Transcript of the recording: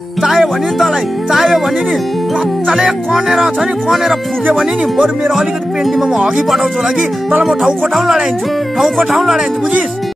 चाह्यो भने नि तँलाई चाहियो भने नि मजाले कनेर छ नि कनेर फुक्यो भने नि बरु मेरो अलिकति पेन्टिङमा म हगी पठाउँछु होला कि? तँलाई म ठाउँको ठाउँ लडाइदिन्छु ठाउँको ठाउँ लडाइदिन्छु बुझिस्?